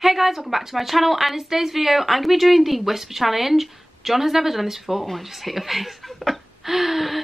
Hey guys, welcome back to my channel and in today's video I'm going to be doing the Whisper Challenge. John has never done this before. Oh, I just hit your face.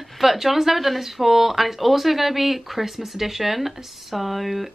but John has never done this before and it's also going to be Christmas edition. So,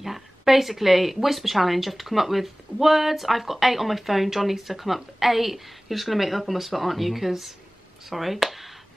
yeah. Basically, Whisper Challenge, you have to come up with words. I've got eight on my phone. John needs to come up with eight. You're just going to make them up on the spot, aren't you? Because, sorry.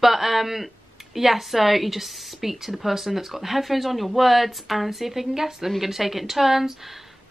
But, um, yeah, so you just speak to the person that's got the headphones on, your words, and see if they can guess them. You're going to take it in turns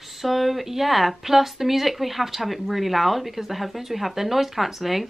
so yeah plus the music we have to have it really loud because the headphones we have they're noise cancelling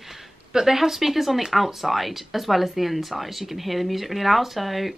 but they have speakers on the outside as well as the inside so you can hear the music really loud so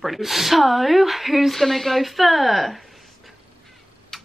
brilliant. Mm. So who's gonna go first?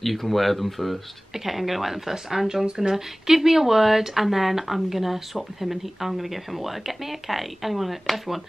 You can wear them first. Okay i'm gonna wear them first and john's gonna give me a word and then i'm gonna swap with him and he, i'm gonna give him a word. Get me okay anyone everyone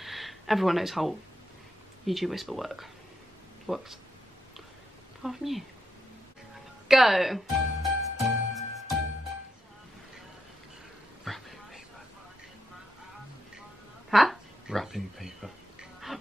everyone knows how youtube whisper work works. Apart from you Go. Wrapping paper. Huh? Wrapping paper.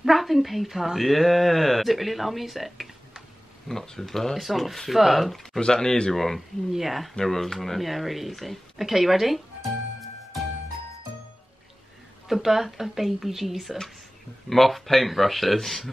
Wrapping paper. Yeah. Is it really loud music? Not too bad. It's Not too full. bad. Was that an easy one? Yeah. It was, wasn't it? Yeah, really easy. Okay, you ready? The birth of baby Jesus. Moth paintbrushes.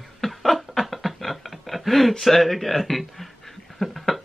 Say it again.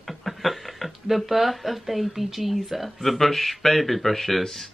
The birth of baby Jesus. the bush baby bushes.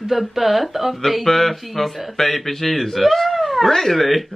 The birth of the baby birth Jesus. of baby Jesus. Yeah! Really?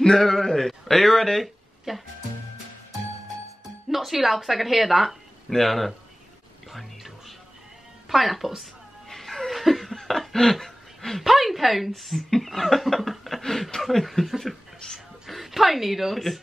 No way. Are you ready? Yeah. Not too loud because I can hear that. Yeah, I know. Pine needles. Pineapples. Pine cones. Pine needles. Pine needles.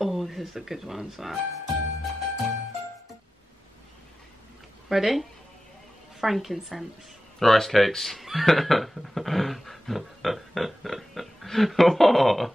Oh, this is a good one as Ready? Frankincense. Rice cakes. what?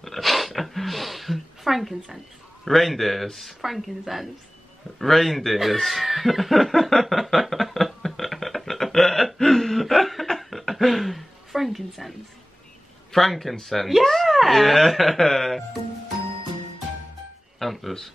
Frankincense. Reindeers. Frankincense. Reindeers. Frankincense. Frankincense. Yeah! Yeah. Antlers.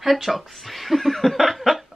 Hedgehogs.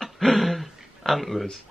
Antlers.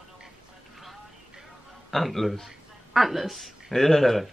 Antlers. Antlers. Yeah.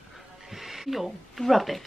You're rubbish.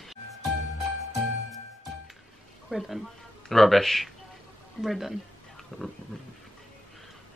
Ribbon. Rubbish. Ribbon.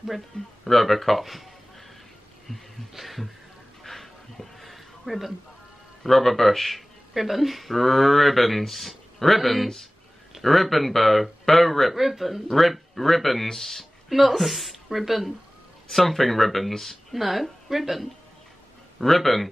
Ribbon. Robocop. Ribbon. Rubber bush. Ribbon. Ribbons. Ribbons. Ribbon bow. Bow rib. Ribbon. Rib. Ribbons. Not s- ribbon. Something ribbons. No. Ribbon. Ribbon.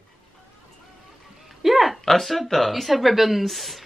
Yeah. I said that. You said ribbons.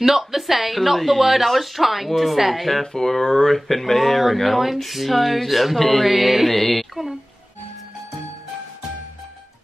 Not the same, not the word I was trying Whoa, to say. careful, we're ripping my Oh, earring no, out. I'm so Jeez, sorry. Go on.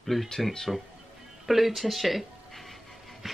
Blue tinsel. Blue tissue.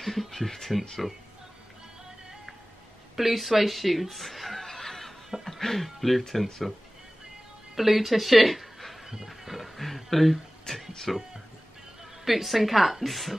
Blue tinsel. Blue suede shoes. Blue tinsel. Blue tissue. Blue tinsel. Boots and cats.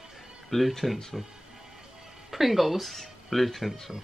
Blue tinsel. Pringles. Blue tinsel.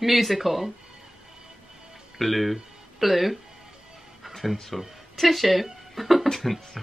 Musical. Blue Blue. tinsel. Tissue. Tinsel.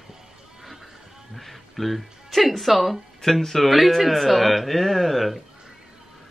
Blue Tinsel. tinsel. Blue yeah, tinsel. Yeah.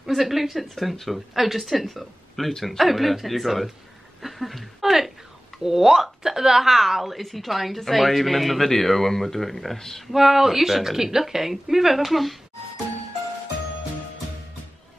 Was it blue tinsel? Tinsel. Oh, just tinsel. Blue tinsel. Oh, blue yeah, You got it. What the hell is he trying to say Am I to even me? in the video when we're doing this? Well, Not you should barely. keep looking. Move over, come on.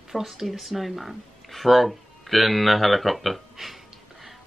Frosty the Snowman. Frog in a helicopter.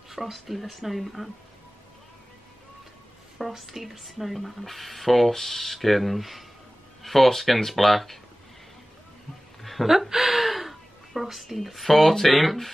Frosty the Snowman. Frosty the Snowman. Foreskin. Foreskin's black. Frosty the Snowman.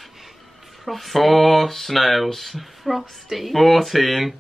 Frosty. Four snails. Frosty. Fourteen.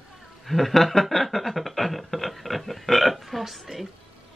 Frosty.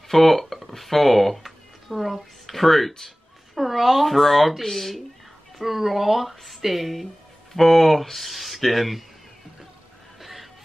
four. Four. Frosty. Fruit. Frosty. Frogs. Frosty. Foreskin.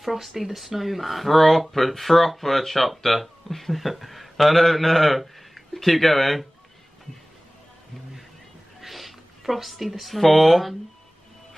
Frosty the Snowman. Proper. Proper chopper. I don't know. Keep going. Frosty the Snowman. Four.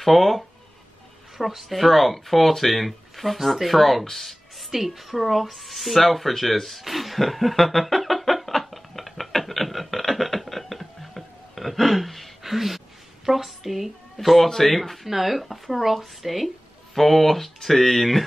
Frosty. From 14. Fr- frogs. Steep. Frosty. Selfridges. Frosty. 14th. No, Frosty. 14.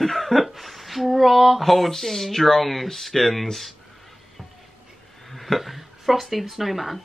Frosty. Hold strong skins. Frosty the Snowman.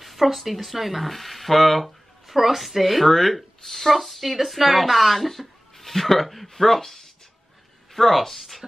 Frosty the Snowman. For Frosty. fruits. Frosty the Snowman. Fr- Frost. Frost.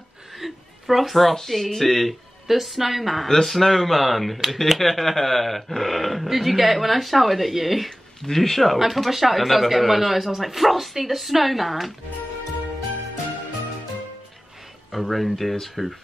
Frosty, Frosty. the Snowman. The snowman. Yeah. Did you get it when I shouted at you? Did you shout? I proper shouted I because I was never getting my nose. I was like, Frosty the Snowman. A reindeer's hoof.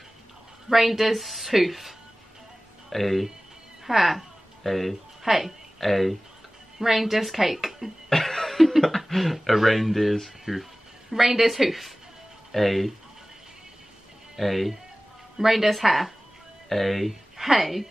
Reindeer's hoof. A Hair. a Hey. a Reindeer's cake. a reindeer's hoof. Reindeer's hoof. A a Reindeer's hair. a Hey.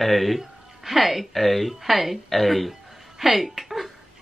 a Hey. a Hey. a Hake.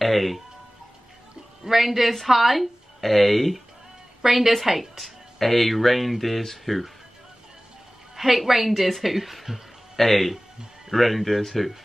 a Reindeer's high. a Reindeer's hate. a reindeer's hoof. Hate reindeer's hoof. A reindeer's hoof.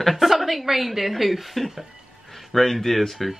Something reindeer hoof. Reindeer's hoof.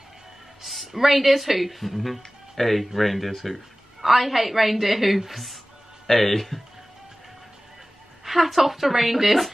S- Reindeer's hoof. hmm A reindeer's hoof. I hate reindeer hoofs. A Hat off to reindeer's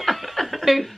hoof.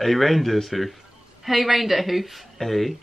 a reindeer's hoof. Hey reindeer hoof. A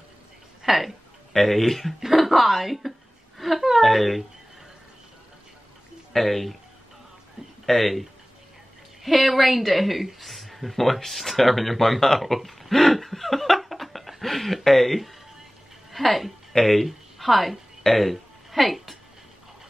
Hey. a Hi. a a a. Here reindeer hoofs. Why are you staring in my mouth? a Hey. a Hi. a Hate.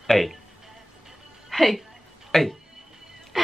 a Hey. a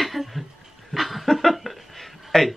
a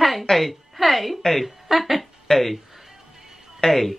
Hey. a Hey. a a a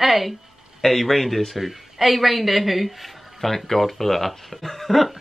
A. a reindeer's hoof. A reindeer hoof. Thank God for that.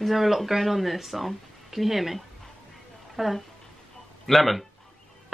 Is there a lot going on in this song? Can you hear me? Hello. Lemon.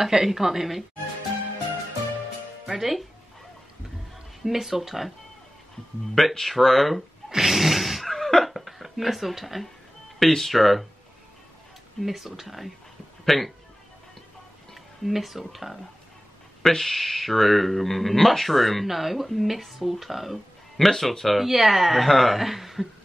Okay, you can't hear me. Ready? Mistletoe. Bitchro. Mistletoe. Bistro. Mistletoe. Pink. Mistletoe. Bishroom. Mushroom. No, mistletoe. Mistletoe. Yeah.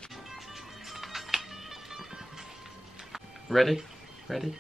Ready? Ready?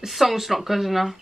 the song's not good enough.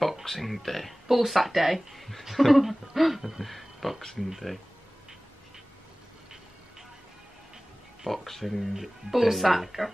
Boxing Day. Ballsack day. Boxing Day. Boxing Day. Ballsack.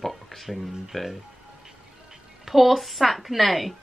Boxing Day. Poor sack nay.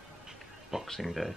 Boxing Day.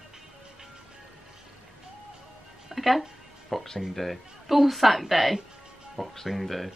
Okay. Boxing Day. Ballsack day. Boxing Day.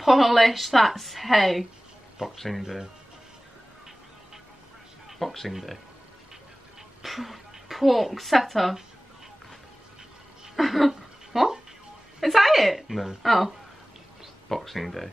Polish that's hay. Boxing Day. Boxing Day. Pork setter. what? Is that it? No. Oh. Boxing Day.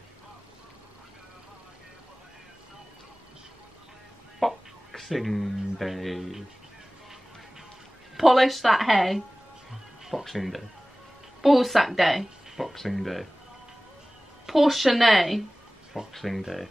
Boxing Day. Polish that hay. Boxing Day. Ballsack day. Boxing Day. Portionay. Boxing Day.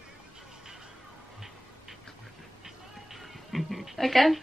Again.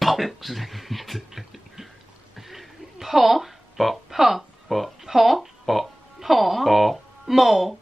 Boxing Day. Bop, Paw. bop, Paw. bop, Paw. bop, More.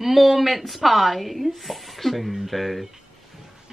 More mince pies. Boxing Day.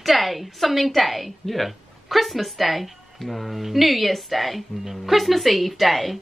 Day. Something day. Yeah. Christmas day. No. New Year's day. No. Christmas Eve day.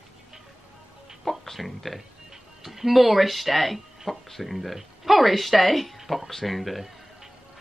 Boxing Day. Moorish day. Boxing Day. Porridge day. Boxing Day.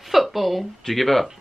Football. Do you give up?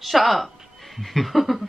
Shut up. Do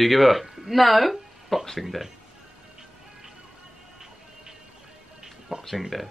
you give up? No. Boxing Day. Boxing Day.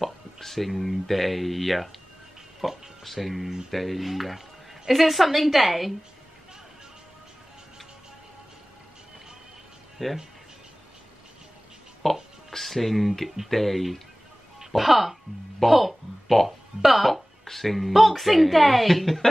Boxing Day. Boxing Day. Is it something day? Yeah? Boxing Day. Bo- Pa. Bo- bo- Ba. Boxing Boxing Day.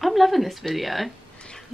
I'm loving this video.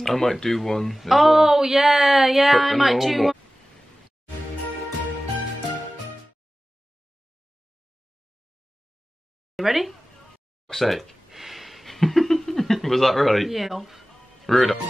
I might do one. Oh yeah, yeah, But I might do one. You ready? well. Fuck's sake. Was that right? Yeah. Rudolph.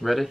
Ready?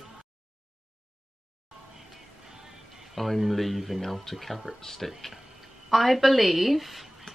I'm leaving out a carrot stick. I believe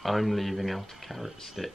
I'm leaving out a carrot stick.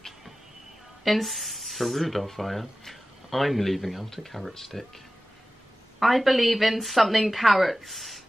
in. For Rudolph, I am. I'm leaving out a carrot stick. I believe in something carrots.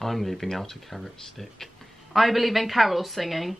I'm leaving out a carrot stick. I believe in carol singing.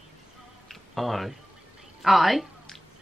I I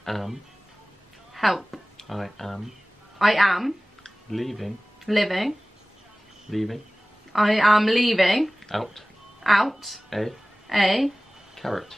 am, help. I am I am leaving, living. leaving I am leaving out out a a. carrot.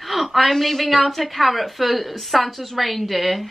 I'm leaving out a carrot for Santa's reindeer.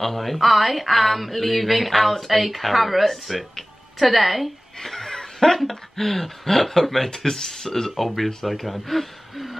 I I am leaving, out, a carrot, stick. today. I've made this as obvious as I can.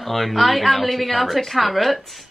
I'm leaving I am out leaving a out a stick. carrot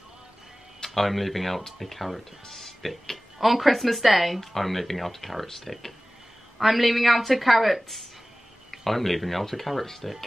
I'm leaving out a carrot stick. on Christmas Day. I'm leaving out a carrot stick. I'm leaving out a carrot. I'm leaving out a carrot stick.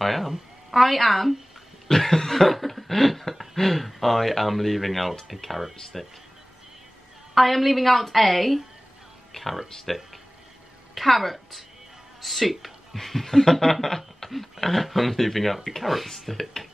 I am. I am. I am leaving out a carrot stick. I am leaving out a Carrot stick. Carrot soup. I'm leaving out the carrot stick.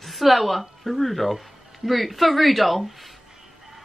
Slower. For Rudolph. Ru- for Rudolph.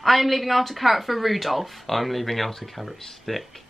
I am leaving out a carrot for Rudolph. I'm leaving out a carrot stick.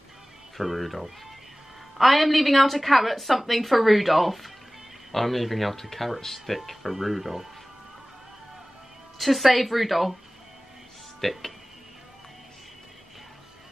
For Rudolph. I am leaving out a carrot something for Rudolph. I'm leaving out a carrot stick for Rudolph. To save Rudolph. Stick.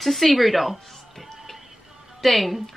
To see Rudolph. Stick. Ding.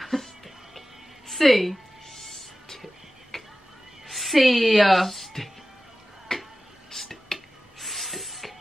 See. Stick. See. uh, Stick. Stick. Stick.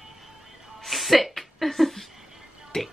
Sick. Stick.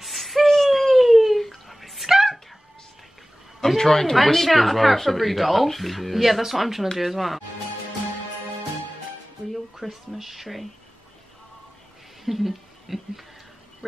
See. Scat. I'm trying to I'm whisper leaving out as a well so for that you don't Rudolph. actually hear. Yeah, that's what I'm trying to do as well. Real Christmas tree.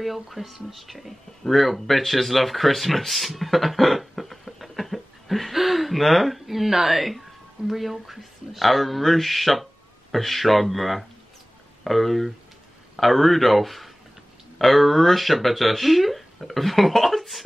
Real Christmas tree. Real bitches love Christmas. no? No. Real Christmas tree. Arusha Bashama. Oh. A Rudolph. A Rushabadash. Mm-hmm. What?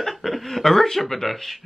A Rushabadash.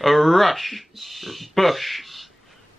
A rush. Bush.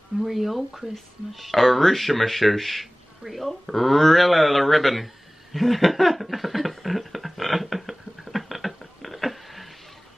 Real Christmas A Rushamashush. Real? Rilla the ribbon.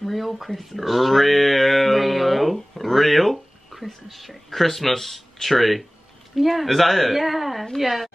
Real Christmas tree. Real. Real. Christmas tree. Christmas tree. Yeah. Is that it? Yeah, yeah.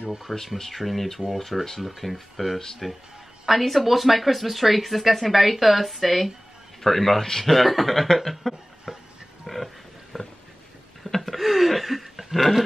Your Christmas tree needs water, it's looking thirsty. I need to water my Christmas tree because it's getting very thirsty. Pretty much.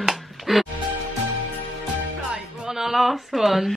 one.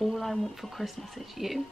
All I want for Christmas is you.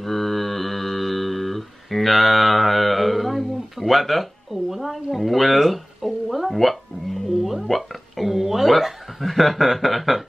All I no. want for- Weather. All I want for Will. All I What? All. What? All. What?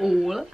All.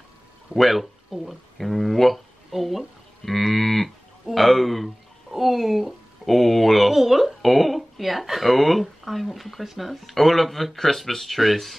Will. All. What? All. Mm. All. Oh. All. All. All. All. Yeah. All. I want for Christmas. All of the Christmas trees.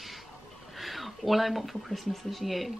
All I want for Christmas is you.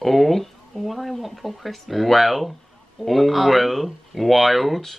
All. All I want for Christmas. Well. All I- will. Wild.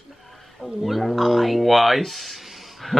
All I. Wise.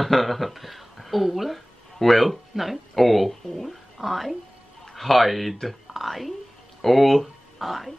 All. will. No. All. All I. Hide. I. All. I.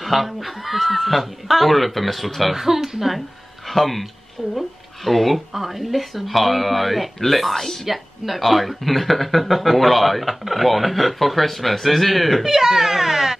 All I want for Christmas is you. All of the mistletoe. No. Hum. All. All. I. Listen. Hi. Lips. I. Yeah. No. I. All I want for Christmas is you. Yeah.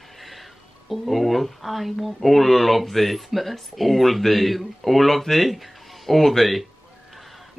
All, All- I want all of the- Christmas is All the. you. All of the. All the.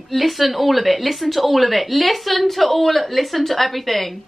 Listen, all of it. Listen to all of it. Listen to all. Listen to everything.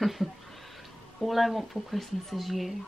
all I want for Christmas is you.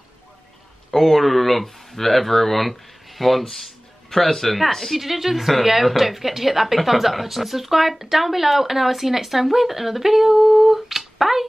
All of everyone wants presents. Yeah, if you did enjoy this video, don't forget to hit that big thumbs up button, subscribe down below, and I will see you next time with another video. Bye.